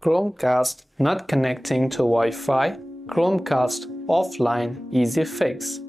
Chromecast not connecting to Wi-Fi, Chromecast offline easy fix.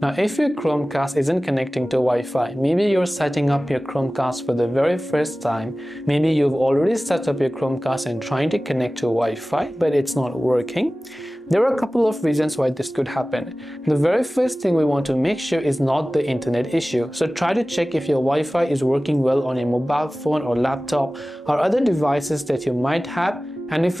Now if your Chromecast isn't connecting to Wi-Fi, maybe you're setting up your Chromecast for the very first time, maybe you've already set up your Chromecast and trying to connect to Wi-Fi but it's not working. There are a couple of reasons why this could happen. The very first thing we want to make sure is not the internet issue. So try to check if your Wi-Fi is working well on a mobile phone or laptop or other devices that you might have and if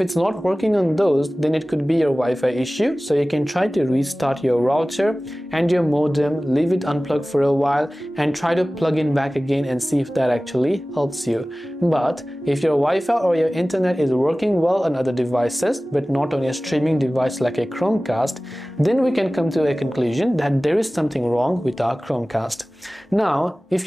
it's not working on those then it could be your Wi-Fi issue so you can try to restart your router and your modem leave it unplugged for a while and try to plug in back again and see if that actually helps you. But if your Wi-Fi or your internet is working well on other devices but not on your streaming device like a Chromecast then we can come to a conclusion that there is something wrong with our Chromecast now if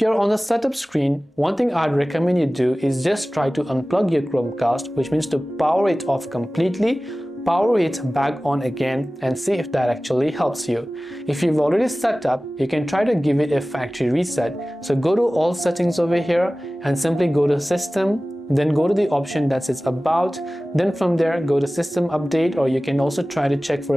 you're on the setup screen one thing I'd recommend you do is just try to unplug your Chromecast which means to power it off completely power it back on again and see if that actually helps you. If you've already set up, you can try to give it a factory reset. So go to all settings over here and simply go to system, then go to the option that says about, then from there go to system update or you can also try to check for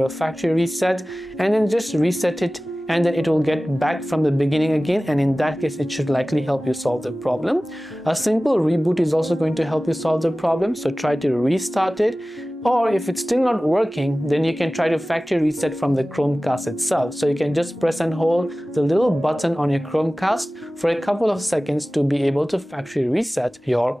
a factory reset and then just reset it and then it will get back from the beginning again and in that case it should likely help you solve the problem. A simple reboot is also going to help you solve the problem so try to restart it or if it's still not working, then you can try to factory reset from the Chromecast itself. So you can just press and hold the little button on your Chromecast for a couple of seconds to be able to factory reset your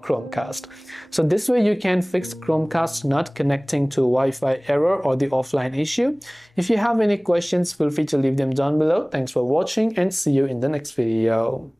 Chromecast. So this way you can fix Chromecast not connecting to Wi-Fi error or the offline issue. If you have any questions, feel free to leave them down below. Thanks for watching and see you in the next video.